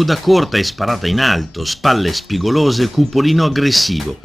coda corta e sparata in alto, spalle spigolose, cupolino aggressivo.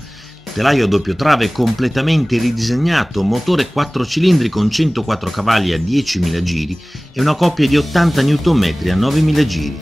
Telaio a doppio trave completamente ridisegnato, motore 4 cilindri con 104 cavalli a 10.000 giri e una coppia di 80 Nm a 9.000 giri.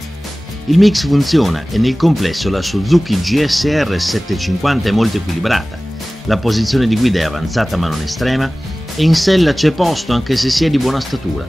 Il mix funziona e nel complesso la Suzuki GSR 750 è molto equilibrata. La posizione di guida è avanzata ma non estrema e in sella c'è posto anche se si è di buona statura.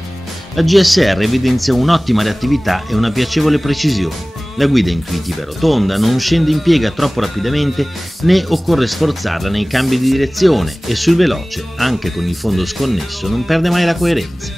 La GSR evidenzia un'ottima reattività e una piacevole precisione. La guida intuitiva e rotonda, non scende in piega troppo rapidamente né occorre sforzarla nei cambi di direzione e sul veloce, anche con il fondo sconnesso, non perde mai la coerenza.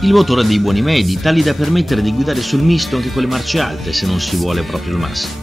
Il motore ha dei buoni medi, tali da permettere di guidare sul misto anche con le marce alte se non si vuole proprio il massimo.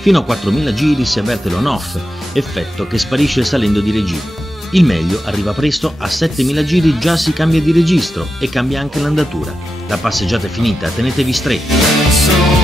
Fino a 4000 giri si avverte l'on-off, effetto che sparisce salendo di regime. Il meglio arriva presto, a 7000 giri già si cambia di registro e cambia anche l'andatura. La passeggiata è finita, tenetevi stretti.